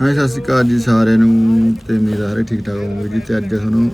ਹਾਂ, ਸਤਿ ਸ਼੍ਰੀ ਅਕਾਲ ਜੀ ਸਾਰਿਆਂ ਨੂੰ ਤੇ ਮੇਰਾ ਸਾਰੇ ਠੀਕ ਠਾਕ ਹੋਵੋਗੇ ਜੀ। ਤੇ ਅੱਜ ਤੁਹਾਨੂੰ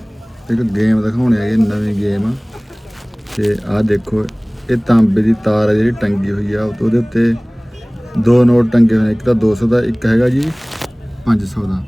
ਇੱਕ ਗੇਮ ਦਿਖਾਉਣੇ ਹੈਗੇ, ਨਵੀਂ ਗੇਮ ਤੇ ਆਹ ਦੇਖੋ, ਇਹ ਤਾਂਬੇ ਦੀ ਤਾਰ ਹੈ ਜਿਹੜੀ ਟੰਗੀ ਹੋਈ ਆ। ਉਹਦੇ ਉੱਤੇ ਦੋ ਨੋਟ ਟੰਗੇ ਹੋਏ ਨੇ, ਇੱਕ ਤਾਂ 200 ਦਾ, ਇੱਕ ਹੈਗਾ ਜੀ 500 ਦਾ।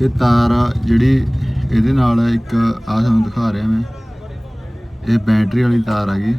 ਇਹ ਤਾਰ ਜਿਹੜੀ ਇਹਦੇ ਨਾਲ ਇੱਕ, ਆਹ ਤੁਹਾਨੂੰ ਦਿਖਾ ਰਿਹਾ ਮੈਂ। ਇਹ ਬੈਟਰੀ ਵਾਲੀ ਤਾਰ ਹੈਗੀ ਗਈ।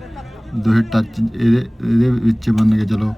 ਦੋਹੇ ਟੱਚ ਇਹਦੇ ਇਹਦੇ ਵਿੱਚ ਬੰਨ ਕੇ ਚਲੋ।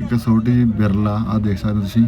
ਇੱਕ ਛੋਟੀ ਜਿਹੀ ਬਿਰਲਾ ਆ ਦੇਖ ਸਕਦੇ ਹੋ ਤੁਸੀਂ।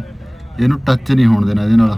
ਇਹਨੂੰ ਟੱਚ ਨਹੀਂ ਹੋਣ ਦੇਣਾ ਇਹਦੇ ਨਾਲ।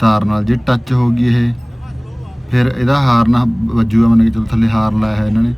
ਤਾਰ ਨਾਲ ਜੇ ਟੱਚ ਹੋ ਗਈ ਇਹ, ਫਿਰ ਇਹਦਾ ਹਾਰਨ ਵੱਜੂਗਾ ਮੰਨ ਕੇ ਚਲੋ ਥੱਲੇ ਹਾਰਨ ਲਾਇਆ ਹੈ ਇਹਨਾਂ ਨੇ,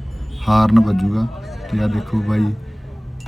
ਹਾਰਨ ਵੱਜੂਗਾ। ਤੇ ਆ ਦੇਖੋ ਬਾਈ,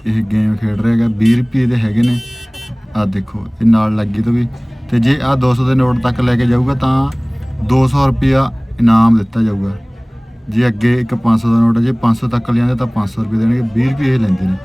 ਇਹ ਗੇਮ ਖੇਡ ਰਿਹਾ ਹੈਗਾ 20 ਰੁਪਏ ਦੇ ਹੈਗੇ ਨੇ। ਆ ਦੇਖੋ, ਇਹ ਨਾਲ ਲੱਗੀ ਤੋਂ ਵੀ। ਤੇ ਜੇ ਆ 200 ਦੇ ਨੋਟ ਤੱਕ ਲੈ ਕੇ ਜਾਊਗਾ ਤਾਂ 200 ਰੁਪਿਆ ਇਨਾਮ ਦਿੱਤਾ ਜਾਊਗਾ। ਜੇ ਅੱਗੇ ਇੱਕ 500 ਦਾ ਨੋਟ ਹੈ ਜੇ 500 ਤੱਕ ਲਿਆਂਦੇ ਤਾਂ 500 ਰੁਪਏ ਦੇਣਗੇ 20 ਰੁਪਏ ਇਹ ਲੈਂਦੇ ਨੇ।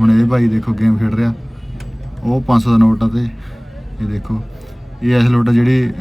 ਹੁਣ ਇਹ ਭਾਈ ਦੇਖੋ ਗੇਮ ਖੇਡ ਰਿਹਾ। ਉਹ 500 ਦਾ ਨੋਟ ਆ ਤੇ, ਇਹ ਦੇਖੋ, ਇਹ ਇਸ ਲੋਟ ਆ ਜਿਹੜੀ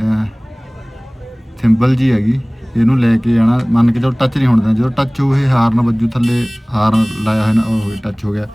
ਥਿੰਬਲ ਜੀ ਹੈਗੀ, ਇਹਨੂੰ ਲੈ ਕੇ ਜਾਣਾ, ਮੰਨ ਕੇ ਚਲੋ ਟੱਚ ਨਹੀਂ ਹੋਣ ਦੇਣਾ, ਜਦੋਂ ਟੱਚ ਹੋ ਇਹ ਹਾਰਨ ਵੱਜੂ, ਥੱਲੇ ਹਾਰਨ ਲਾਇਆ ਹੋਇਆ ਨਾ, ਉਹ ਟੱਚ ਹੋ ਗਿਆ।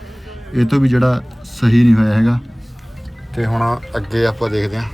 ਇਹ ਤੋਂ ਵੀ ਜਿਹੜਾ ਸਹੀ ਨਹੀਂ ਹੋਇਆ ਹੈਗਾ। ਤੇ ਹੁਣ ਅੱਗੇ ਆਪਾਂ ਦੇਖਦੇ ਹਾਂ।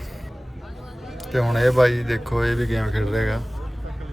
ਤੇ ਹੁਣ ਇਹ ਬਾਈ ਦੇਖੋ, ਇਹ ਵੀ ਗੇਮ ਖੇਡ ਰਿਹਾ ਹੈਗਾ।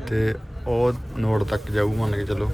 ਤੇ ਉਹ ਨੋਟ ਤੱਕ ਜਾਊ, ਮੰਨ ਕੇ ਚਲੋ।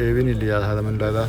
ਇਹ ਵੀ ਨਹੀਂ ਲਿਆ ਸਕਦਾ, ਮੈਨੂੰ ਲੱਗਦਾ।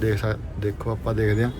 ਦੇਖ ਸਕ, ਦੇਖੋ, ਆਪਾਂ ਦੇਖਦੇ ਹਾਂ।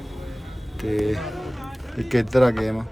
ਤੇ ਇੱਕ ਇੱਧਰ ਆ ਗੇਮ।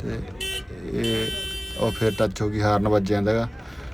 ਤੇ ਇਹ ਉਹ ਫਿਰ ਟੱਚ ਹੋ ਗਈ, ਹਾਰਨ ਵੱਜ ਜਾਂਦਾ ਹੈਗਾ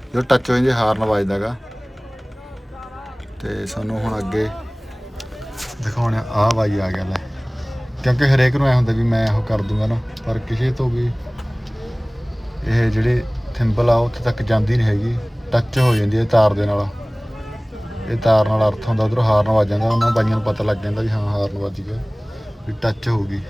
ਜਦੋਂ ਟੱਚ ਹੋ ਜਾਂਦੀ ਹਾਰਨ ਵੱਜਦਾ ਹੈਗਾ ਤੇ ਸਾਨੂੰ ਹੁਣ ਅੱਗੇ ਦਿਖਾਉਣਾ ਆ। ਬਾਈ ਆ ਗਿਆ ਲੈ। ਕਿਉਂਕਿ ਹਰੇਕ ਨੂੰ ਐ ਹੁੰਦਾ ਵੀ ਮੈਂ ਉਹ ਕਰ ਦੂੰਗਾ ਨਾ, ਪਰ ਕਿਸੇ ਤੋਂ ਵੀ ਇਹ ਜਿਹੜੇ ਥਿੰਬਲ ਆ, ਉੱਥੇ ਤੱਕ ਜਾਂਦੀ ਨਹੀਂ ਹੈਗੀ। ਟੱਚ ਹੋ ਜਾਂਦੀ ਹੈ ਤਾਰ ਦੇ ਨਾਲ। ਇਹ ਤਾਰ ਨਾਲ ਅਰਥ ਹੁੰਦਾ, ਉਧਰੋਂ ਹਾਰਨ ਵੱਜ ਜਾਂਦਾ, ਉਹਨਾਂ ਬਾਈਆਂ ਨੂੰ ਪਤਾ ਲੱਗ ਜਾਂਦਾ ਵੀ ਹਾਂ, ਹਾਰਨ ਵੱਜ ਗਿਆ। ਵੀ ਟੱਚ ਹੋ ਗਈ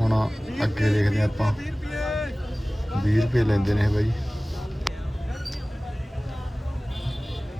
ਹੁਣ ਅੱਗੇ ਦੇਖਦੇ ਹਾਂ ਆਪਾਂ। 20 ਰੁਪਏ ਲੈਂਦੇ ਨੇ ਬਾਈ।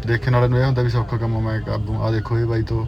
ਦੇਖਣ ਵਾਲੇ ਨੂੰ ਇਹ ਹੁੰਦਾ ਵੀ ਸੌਖਾ ਕੰਮ ਮੈਂ ਕਰ ਦੂੰ। ਆ ਦੇਖੋ ਇਹ ਬਾਈ ਤੋਂ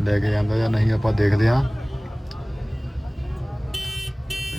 ਲੈ ਕੇ ਜਾਂਦਾ ਜਾਂ ਨਹੀਂ, ਆਪਾਂ ਦੇਖਦੇ ਹਾਂ।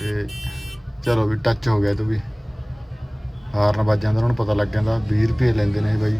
ਇਹ ਚਲੋ ਵੀ ਟੱਚ ਹੋ ਗਿਆ ਤੂੰ ਵੀ। ਹਾਰਨ ਵੱਜ ਜਾਂਦਾ, ਉਹਨਾਂ ਨੂੰ ਪਤਾ ਲੱਗ ਜਾਂਦਾ। 20 ਰੁਪਏ ਲੈਂਦੇ ਨੇ ਬਾਈ।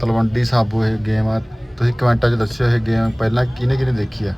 ਤਲਵੰਡੀ ਸਾਬੋ ਇਹ ਗੇਮ ਆ। ਤੁਸੀਂ ਕਮੈਂਟਾਂ 'ਚ ਦੱਸਿਓ ਇਹ ਗੇਮ ਪਹਿਲਾਂ ਕਿਹਨੇ ਕਿਹਨੇ ਦੇਖੀ ਆ?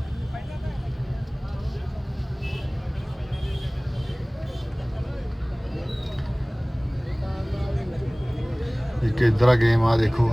ਇੱਕ ਇਧਰ ਆ ਗੇਮ ਆ, ਦੇਖੋ।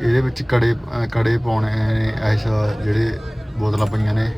ਇਹਦੇ ਵਿੱਚ ਕੜੇ ਕੜੇ ਪਾਉਣੇ ਨੇ, ਐਸ ਜਿਹੜੇ ਬੋਤਲਾਂ ਪਈਆਂ ਨੇ,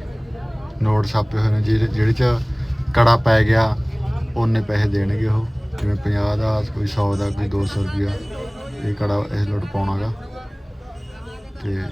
ਨੋਟ ਛਾਪੇ ਹੋਏ ਨੇ ਜਿਹੜੇ ਜਿਹੜੇ ਚ ਕੜਾ ਪੈ ਗਿਆ, ਉਹਨੇ ਪੈਸੇ ਦੇਣਗੇ ਉਹ। ਜਿਵੇਂ 50 ਦਾ, ਕੋਈ 100 ਦਾ, ਕੋਈ 200 ਰੁਪਿਆ ਇਹ ਕੜਾ ਇਸ ਲੋਟ ਪਾਉਣਾਗਾ ਤੇ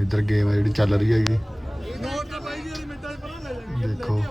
ਇਧਰ ਗੇਮ ਆ ਜਿਹੜੀ ਚੱਲ ਰਹੀ ਹੈਗੀ। ਦੇਖੋ।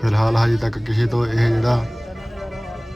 ਫਿਲਹਾਲ ਹਜੇ ਤੱਕ ਕਿਸੇ ਤੋਂ ਇਹ ਜਿਹੜਾ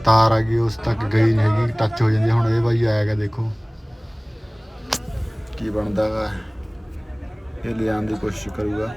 ਤਾਰ ਆ ਗਈ ਉਸ ਤੱਕ ਗਈ ਨਹੀਂ ਹੈਗੀ। ਟੱਚ ਹੋ ਜਾਂਦੀ ਹੁਣ ਇਹ ਬਾਈ ਆਏਗਾ ਦੇਖੋ। ਕੀ ਬਣਦਾ ਵਾ। ਇਹ ਲਿਆਉਣ ਦੀ ਕੋਸ਼ਿਸ਼ ਕਰੂਗਾ।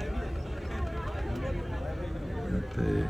ਤੇ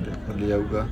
ਦੇਖੋ ਲਿਆਊਗਾ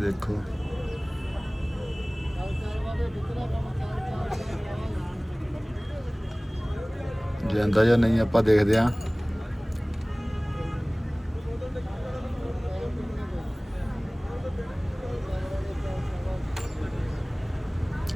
ਦੇਖੋ। ਜਾਂਦਾ ਜਾਂ ਨਹੀਂ ਆਪਾਂ ਦੇਖਦੇ ਆਂ।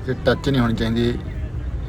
ਇਹ ਟੱਚ ਨਹੀਂ ਹੋਣੀ ਚਾਹੀਦੀ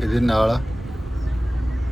ਇਹਦੇ ਨਾਲ।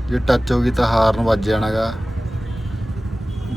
ਜੇ ਟੱਚ ਹੋ ਗਈ ਤਾਂ ਹਾਰਨ ਵੱਜ ਜਾਣਾਗਾ।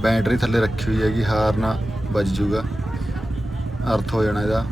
ਬੈਟਰੀ ਥੱਲੇ ਰੱਖੀ ਹੋਈ ਹੈਗੀ, ਹਾਰਨ ਵੱਜ ਜੂਗਾ ਅਰਥ ਹੋ ਜਾਣਾ ਇਹਦਾ।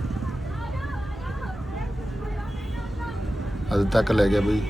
ਅਜੇ ਤੱਕ ਲੈ ਗਿਆ ਬਈ।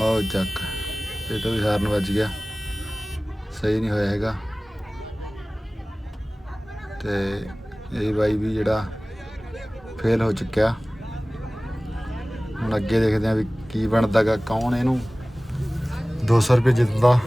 ਆਓ ਚੱਕ। ਇਹ ਤਾਂ ਵੀ ਹਾਰਨ ਵੱਜ ਗਿਆ। ਸਹੀ ਨਹੀਂ ਹੋਇਆ ਹੈਗਾ ਤੇ ਇਹ ਬਾਈ ਵੀ ਜਿਹੜਾ ਫੇਲ ਹੋ ਚੁੱਕਿਆ। ਹੁਣ ਅੱਗੇ ਦੇਖਦੇ ਆ ਵੀ ਕੀ ਬਣਦਾਗਾ ਕੌਣ ਇਹਨੂੰ 200 ਰੁਪਏ ਜਿੱਤਦਾ।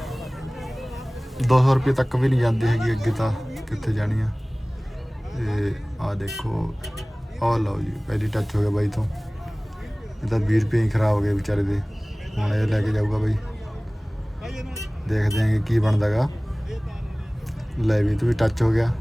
200 ਰੁਪਏ ਤੱਕ ਵੀ ਨਹੀਂ ਜਾਂਦੀ ਹੈਗੀ ਅੱਗੇ ਤਾਂ ਕਿੱਥੇ ਜਾਣੀ ਆ। ਤੇ ਆ ਦੇਖੋ ਆ ਲਓ ਜੀ, ਪਹਿਲੀ ਟੱਚ ਹੋ ਗਿਆ ਬਾਈ ਤੋਂ। ਇਹ ਤਾਂ 20 ਰੁਪਏ ਹੀ ਖਰਾਬ ਹੋ ਗਏ ਵਿਚਾਰੇ ਦੇ। ਹੁਣ ਇਹ ਲੈ ਕੇ ਜਾਊਗਾ ਬਾਈ। ਦੇਖਦੇ ਆਂ ਕਿ ਕੀ ਬਣਦਾਗਾ। ਲੈ ਵੀ ਇਹ ਤੋਂ ਵੀ ਟੱਚ ਹੋ ਗਿਆ।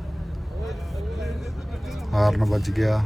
ਹਾਰਨ ਵੱਜ ਗਿਆ।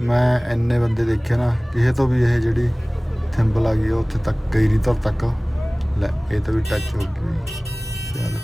ਮੈਂ ਇੰਨੇ ਬੰਦੇ ਦੇਖੇ ਨਾ ਕਿਸੇ ਤੋਂ ਵੀ ਇਹ ਜਿਹੜੀ ਥਿੰਬਲ ਆ ਗਈ ਆ, ਉੱਥੇ ਤੱਕ ਗਈ ਨਹੀਂ ਧੁਰ ਤੱਕ। ਲੈ ਇਹ ਤਾਂ ਵੀ ਟੱਚ ਹੋ ਗਈ। ਚੱਲ